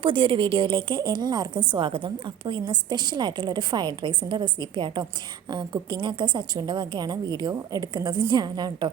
പുതിയൊരു വീഡിയോയിലേക്ക് എല്ലാവർക്കും സ്വാഗതം. അപ്പോൾ ഇന്ന് സ്പെഷ്യൽ ഒരു ഫ്രൈഡ് റൈസിന്റെ റെസിപ്പി ആട്ടോ. കുക്കിംഗ് ഒക്കെ സച്ചുവിന്റെ വകയാണ് വീഡിയോ എടുക്കുന്നത് ഞാനാണ് കേട്ടോ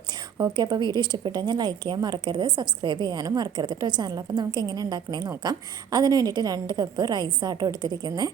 ഓക്കെ അപ്പോൾ വീഡിയോ ഇഷ്ടപ്പെട്ടാൽ ഞാൻ ലൈക്ക് ചെയ്യാൻ മറക്കരുത് സബ്സ്ക്രൈബ് ചെയ്യാനും മറക്കരുത് കേട്ടോ ചാനൽ അപ്പോൾ നമുക്ക് എങ്ങനെ ഉണ്ടാക്കണേ നോക്കാം. അതിന് വേണ്ടിയിട്ട് രണ്ട് കപ്പ് റൈസ് ആട്ടോ എടുത്തിരിക്കുന്നത്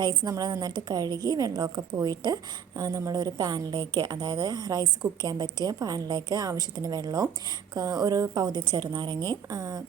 റൈസ് നമ്മൾ നന്നായിട്ട് കഴുകി വെള്ളമൊക്കെ പോയിട്ട് നമ്മളൊരു പാനിലേക്ക് അതായത് റൈസ് കുക്ക് ചെയ്യാൻ പറ്റിയ പാനിലേക്ക് ആവശ്യത്തിന് വെള്ളവും ഒരു പൗതി ചെറുനാരങ്ങയും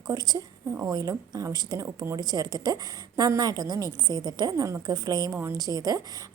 കുറച്ച് ഓയിലും ആവശ്യത്തിന് ഉപ്പും കൂടി ചേർത്തിട്ട് നന്നായിട്ടൊന്ന് മിക്സ് ചെയ്തിട്ട് നമുക്ക് ഫ്ലെയിം ഓൺ ചെയ്ത്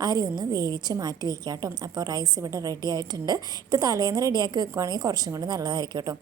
അരി ഒന്ന് വേവിച്ച് മാറ്റി വയ്ക്കുക കേട്ടോ. അപ്പോൾ റൈസ് ഇവിടെ റെഡി ആയിട്ടുണ്ട്. ഇത് തലേന്ന് റെഡിയാക്കി വെക്കുവാണെങ്കിൽ കുറച്ചും കൂടി നല്ലതായിരിക്കും കേട്ടോ.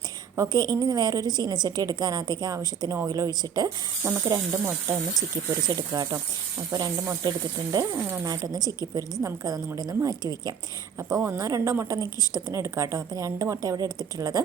ഓക്കെ ഇനി വേറൊരു ചീനച്ചട്ടി എടുക്കുക. അതിനകത്തേക്ക് ആവശ്യത്തിന് ഓയിൽ ഒഴിച്ചിട്ട് നമുക്ക് രണ്ട് മുട്ട ഒന്ന് ചിക്കി പൊരിച്ചെടുക്കുക കേട്ടോ. അപ്പോൾ രണ്ട് മുട്ട എടുത്തിട്ടുണ്ട്. നന്നായിട്ടൊന്ന് ചിക്കി പൊരിച്ച് നമുക്കതൊന്നും കൂടി ഒന്ന് മാറ്റി വയ്ക്കാം അപ്പോൾ ഒന്നോ രണ്ടോ മുട്ട നിങ്ങൾക്ക് ഇഷ്ടത്തിന് എടുക്കാം കേട്ടോ. അപ്പോൾ രണ്ട് മുട്ട ഇവിടെ എടുത്തിട്ടുള്ളത്.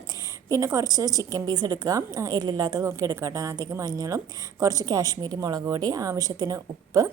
പിന്നെ കുറച്ച് ചിക്കൻ പീസ് എടുക്കുക. എല്ലില്ലാത്തതൊക്കെ എടുക്കുക കേട്ടോ. അതിനകത്തേക്ക് മഞ്ഞളും കുറച്ച് കാശ്മീരി മുളക് പൊടി ആവശ്യത്തിന് ഉപ്പ്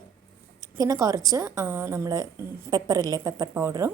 പിന്നെ കുറച്ച് നമ്മൾ പെപ്പറില്ലേ പെപ്പർ പൗഡറും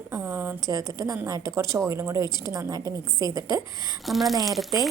ചേർത്തിട്ട് നന്നായിട്ട് കുറച്ച് ഓയിലും കൂടി ഒഴിച്ചിട്ട് നന്നായിട്ട് മിക്സ് ചെയ്തിട്ട് നമ്മൾ നേരത്തെ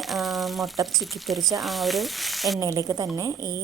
മുട്ട ചിക്കി ആ ഒരു എണ്ണയിലേക്ക് തന്നെ ഈ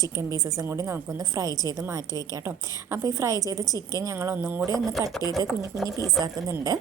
ചിക്കൻ പീസസും കൂടി നമുക്കൊന്ന് ഫ്രൈ ചെയ്ത് മാറ്റി വയ്ക്കാം കേട്ടോ അപ്പോൾ ഈ ഫ്രൈ ചെയ്ത ചിക്കൻ ഞങ്ങൾ ഒന്നും കൂടി ഒന്ന് കട്ട് ചെയ്ത് കുഞ്ഞു കുഞ്ഞു പീസാക്കുന്നുണ്ട്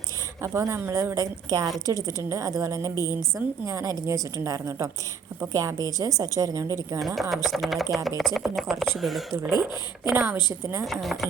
അപ്പോൾ നമ്മൾ ഇവിടെ ക്യാരറ്റ് എടുത്തിട്ടുണ്ട്. അതുപോലെ തന്നെ ബീൻസും ഞാൻ അരിഞ്ഞു വെച്ചിട്ടുണ്ടായിരുന്നു കേട്ടോ അപ്പോൾ ക്യാബേജ് സച്ചു അരിഞ്ഞുകൊണ്ടിരിക്കുകയാണ് ആവശ്യത്തിനുള്ള ക്യാബേജ് പിന്നെ കുറച്ച് വെളുത്തുള്ളി പിന്നെ ആവശ്യത്തിന്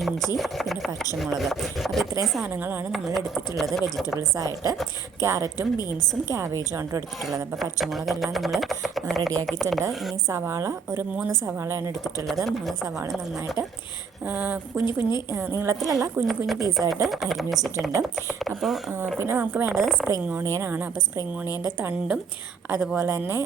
ഇഞ്ചി പിന്നെ പച്ചമുളക്. അപ്പോൾ ഇത്രയും സാധനങ്ങളാണ് നമ്മൾ എടുത്തിട്ടുള്ളത് വെജിറ്റബിൾസ് ആയിട്ട്. ക്യാരറ്റും ബീൻസും ക്യാബേജും ആണ് എടുത്തിട്ടുള്ളത്. അപ്പോൾ പച്ചമുളകെല്ലാം നമ്മൾ റെഡിയാക്കിയിട്ടുണ്ട് ഇനി സവാള ഒരു മൂന്ന് സവാള സവാളയാണ് എടുത്തിട്ടുള്ളത്. മൂന്ന് സവാള നന്നായിട്ട് കുഞ്ഞു കുഞ്ഞു നീളത്തിലല്ല കുഞ്ഞു കുഞ്ഞു പീസായിട്ട് അരിഞ്ഞു വെച്ചിട്ടുണ്ട്. അപ്പോൾ പിന്നെ നമുക്ക് വേണ്ടത് സ്പ്രിങ് ഓണിയനാണ് അപ്പോൾ സ്പ്രിങ് ഓണിയന്റെ തണ്ടും അതുപോലെ തന്നെ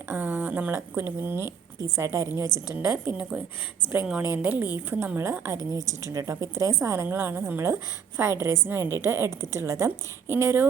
നമ്മൾ കുഞ്ഞു കുഞ്ഞു പീസായിട്ട് അരിഞ്ഞു വെച്ചിട്ടുണ്ട്. പിന്നെ സ്പ്രിങ് ഓണിയന്റെ ലീഫ് നമ്മൾ അരിഞ്ഞു വെച്ചിട്ടുണ്ട് കേട്ടോ. അപ്പോൾ ഇത്രയും സാധനങ്ങളാണ് നമ്മൾ ഫ്രൈഡ് റൈസിന് വേണ്ടിയിട്ട് എടുത്തിട്ടുള്ളത്. ഇനി ഒരു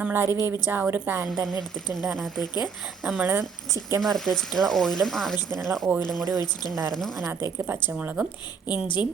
നമ്മൾ അരി വേവിച്ച ആ ഒരു പാൻ തന്നെ എടുത്തിട്ടുണ്ട് അതിനകത്തേക്ക്. നമ്മൾ ചിക്കൻ വറുത്ത് വെച്ചിട്ടുള്ള ഓയിലും ആവശ്യത്തിനുള്ള ഓയിലും കൂടി ഒഴിച്ചിട്ടുണ്ടായിരുന്നു. അതിനകത്തേക്ക് പച്ചമുളകും ഇഞ്ചിയും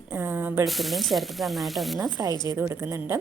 വെളുത്തുള്ളിയും ചേർത്തിട്ട് നന്നായിട്ട് ഒന്ന് ഫ്രൈ ചെയ്ത് കൊടുക്കുന്നുണ്ട്.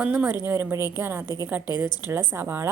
ഒന്ന് മുരിഞ്ഞ് വരുമ്പോഴേക്കും അതിനകത്തേക്ക് കട്ട് ചെയ്ത് വെച്ചിട്ടുള്ള സവാള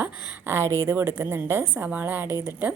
ആഡ് ചെയ്ത് കൊടുക്കുന്നുണ്ട്. സവാള ആഡ് ചെയ്തിട്ട്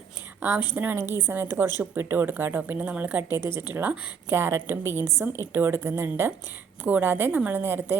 ആവശ്യത്തിന് വേണമെങ്കിൽ ഈ സമയത്ത് കുറച്ച് ഉപ്പിട്ട് കൊടുക്കുക കേട്ടോ. പിന്നെ നമ്മൾ കട്ട് ചെയ്ത് വെച്ചിട്ടുള്ള ക്യാരറ്റും ബീൻസും ഇട്ട് കൊടുക്കുന്നുണ്ട്. കൂടാതെ നമ്മൾ നേരത്തെ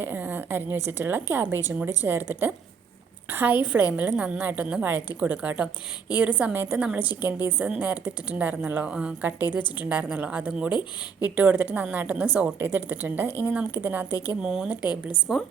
അരിഞ്ഞു വെച്ചിട്ടുള്ള ക്യാബേജും കൂടി ചേർത്തിട്ട് ഹൈ ഫ്ലെയിമിൽ നന്നായിട്ടൊന്ന് വഴറ്റി കൊടുക്കുക കേട്ടോ ഈ ഒരു സമയത്ത് നമ്മൾ ചിക്കൻ പീസ് നേരത്തെ ഇട്ടിട്ടുണ്ടായിരുന്നല്ലോ കട്ട് ചെയ്ത് വെച്ചിട്ടുണ്ടായിരുന്നല്ലോ അതും കൂടി ഇട്ട് കൊടുത്തിട്ട് നന്നായിട്ടൊന്ന് സോട്ട് ചെയ്തെടുത്തിട്ടുണ്ട് ഇനി നമുക്ക് ഇതിനകത്തേക്ക് മൂന്ന് ടേബിൾ സ്പൂൺ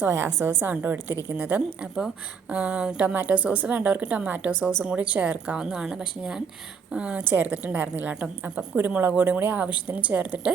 സോയാ സോസ് ആണ് എടുത്തിരിക്കുന്നത്. അപ്പോൾ ടൊമാറ്റോ സോസ് വേണ്ടവർക്ക് ടൊമാറ്റോ സോസും കൂടി ചേർക്കാവുന്നതാണ്. പക്ഷേ ഞാൻ ചേർത്തിട്ടുണ്ടായിരുന്നില്ല കേട്ടോ അപ്പോൾ കുരുമുളക് പൊടിയും കൂടി ആവശ്യത്തിന് ചേർത്തിട്ട്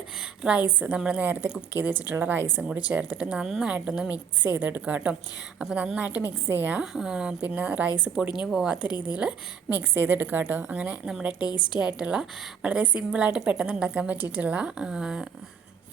റൈസ് നമ്മൾ നേരത്തെ കുക്ക് ചെയ്ത് വെച്ചിട്ടുള്ള റൈസും കൂടി ചേർത്തിട്ട് നന്നായിട്ടൊന്ന് മിക്സ് ചെയ്തെടുക്കുക കേട്ടോ അപ്പോൾ നന്നായിട്ട് മിക്സ് ചെയ്യുക പിന്നെ റൈസ് പൊടിഞ്ഞു പോകാത്ത രീതിയിൽ മിക്സ് ചെയ്തെടുക്കുക കേട്ടോ. അങ്ങനെ നമ്മുടെ ടേസ്റ്റി ആയിട്ടുള്ള വളരെ സിമ്പിളായിട്ട് പെട്ടെന്ന് ഉണ്ടാക്കാൻ പറ്റിയിട്ടുള്ള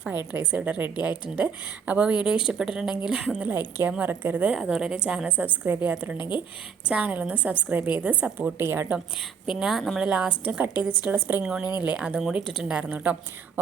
ഫ്രൈഡ് റൈസ് ഇവിടെ റെഡി ആയിട്ടുണ്ട്. അപ്പോൾ വീഡിയോ ഇഷ്ടപ്പെട്ടിട്ടുണ്ടെങ്കിൽ ഒന്ന് ലൈക്ക് ചെയ്യാൻ മറക്കരുത്. അതുപോലെ തന്നെ ചാനൽ സബ്സ്ക്രൈബ് ചെയ്യാത്തിട്ടുണ്ടെങ്കിൽ ചാനലൊന്ന് സബ്സ്ക്രൈബ് ചെയ്ത് സപ്പോർട്ട് ചെയ്യാം കേട്ടോ. പിന്നെ നമ്മൾ ലാസ്റ്റ് കട്ട് ചെയ്ത് വെച്ചിട്ടുള്ള സ്പ്രിംഗ് ഓണിയൻ ഇല്ലേ അതും കൂടി ഇട്ടിട്ടുണ്ടായിരുന്നു കേട്ടോ.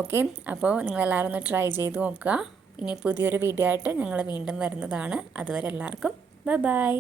ഓക്കെ അപ്പോൾ നിങ്ങളെല്ലാവരും ഒന്ന് ട്രൈ ചെയ്ത് നോക്കുക. ഇനി പുതിയൊരു വീഡിയോ ആയിട്ട് ഞങ്ങൾ വീണ്ടും വരുന്നതാണ്. അതുവരെ എല്ലാവർക്കും ബൈ